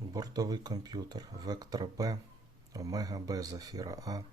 Бортовий комп'ютер Vectra B, Omega B, Zafira A.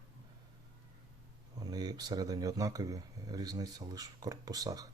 Вони всередині однакові, різниця лише в корпусах.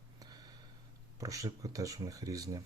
Прошивки теж у них різні.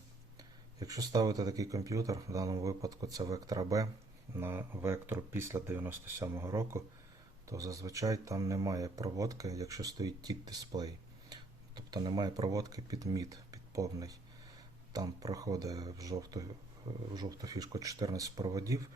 Якщо ставити такий комп'ютер, в даному випадку це Vectra B на Vectra після 97-го року, то зазвичай там немає проводки, якщо стоїть тік дисплей. Тобто немає проводки під мід, під повний. Там проходить в жовту, жовту фішку 14 проводів,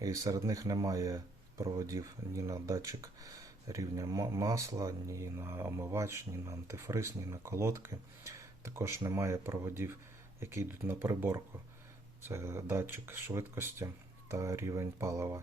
і серед них немає проводів ні на датчик рівня масла, ні на омивач, ні на антифриз, ні на колодки. Також немає проводів, які йдуть на приборку. Це датчик швидкості та рівень палива.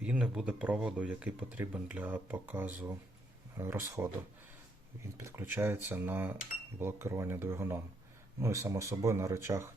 І не буде проводу, який потрібен для показу е, розходу. Він підключається на блок керування двигуном. Ну і само собою на речах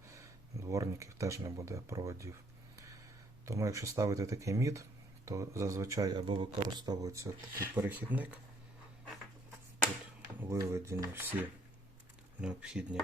дворників теж не буде проводів. Тому якщо ставити такий мід, то зазвичай або використовується такий перехідник. Тут виведені всі необхідні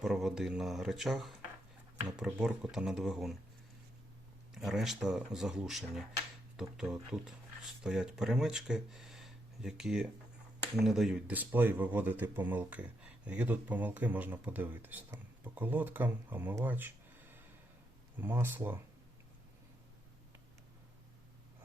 проводи на речах, на приборку та на двигун. Решта заглушені. Тобто тут стоять перемички, які не дають дисплей виводити помилки. Які тут помилки можна подивитись. Там по колодкам, омивач, масло,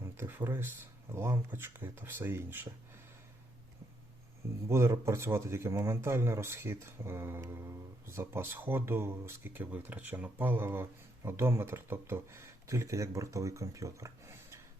антифриз, лампочки та все інше. Буде працювати тільки моментальний розхід, е, запас ходу, скільки витрачено палива, одометр, тобто тільки як бортовий комп'ютер.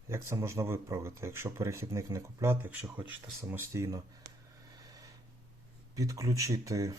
Як це можна виправити? Якщо перехідник не купляти, якщо хочете самостійно підключити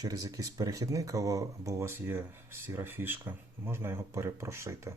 через якийсь перехідник, або у вас є сіра фішка, можна його перепрошити.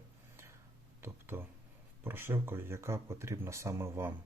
Тобто прошивкою, яка потрібна саме вам.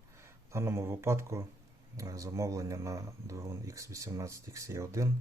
В даному випадку е, замовлення на двигун X18XE1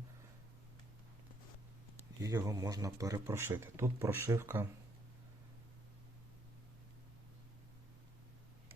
і його можна перепрошити. Тут прошивка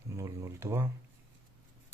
002.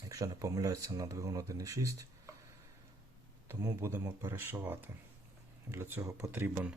Якщо не помиляюся на двигун 1.6, тому будемо перешивати. Для цього потрібен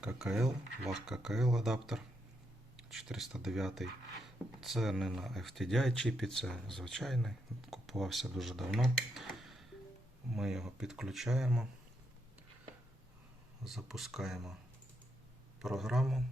ККЛ, ваг ККЛ адаптер 409. Це не на FTDI чіпі, це звичайний. Купувався дуже давно. Ми його підключаємо, запускаємо програму,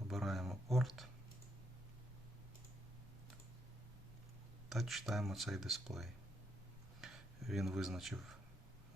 вибираємо порт та читаємо цей дисплей. Він визначив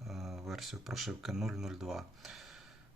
е, версію прошивки 002.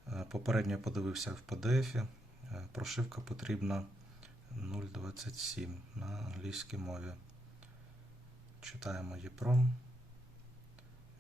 Е, Попередньо я подивився в PDF. Е, Прошивка потрібна 0.27 на англійській мові. Читаємо EPROM.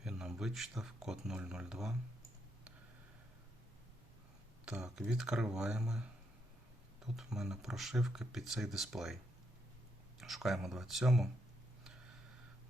Він нам вичитав код 002. Так, відкриваємо. Тут в мене прошивка під цей дисплей. Шукаємо 27.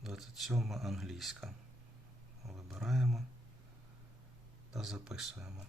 27 англійська. Вибираємо та записуємо.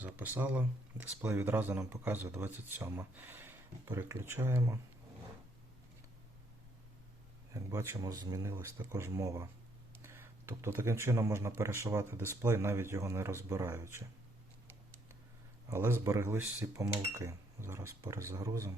Записало. Дисплей відразу нам показує 27. Переключаємо. Як бачимо, змінилась також мова. Тобто таким чином можна перешивати дисплей, навіть його не розбираючи. Але збереглись всі помилки. Зараз перезагрузимо.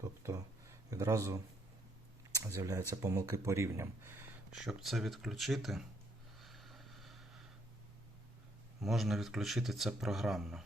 Тобто відразу з'являються помилки по рівням. Щоб це відключити, можна відключити це програмно.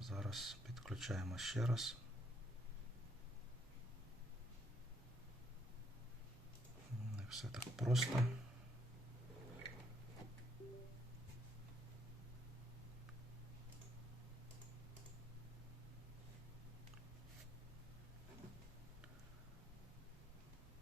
Зараз підключаємо ще раз. Не все так просто.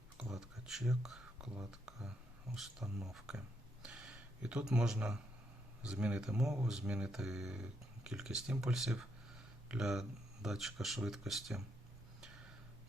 Вкладка чек, вкладка установки. І тут можна змінити мову, змінити кількість імпульсів для датчика швидкості,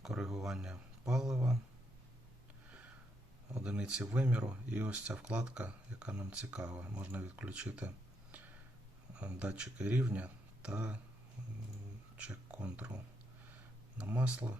коригування палива, одиниці виміру і ось ця вкладка, яка нам цікава. Можна відключити е, датчики рівня та чек контрол на масло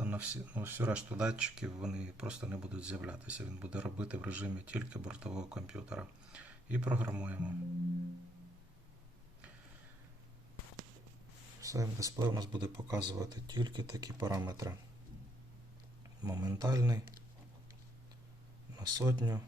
то на всі, ну, всю решту датчиків вони просто не будуть з'являтися. Він буде робити в режимі тільки бортового комп'ютера. І програмуємо. Все, дисплей у нас буде показувати тільки такі параметри. Моментальний на сотню,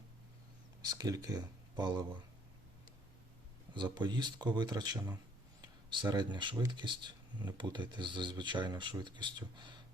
скільки палива за поїздку витрачено, середня швидкість, не путайте зі звичайною швидкістю,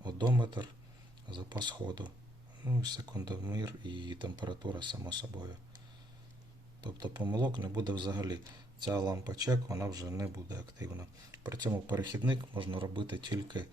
одометр, запас ходу, ну і секундомір і температура само собою. Тобто помилок не буде взагалі. Ця лампа чек вона вже не буде активна. При цьому перехідник можна робити тільки е,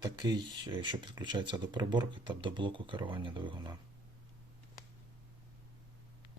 такий, що підключається до приборки та до блоку керування двигуна.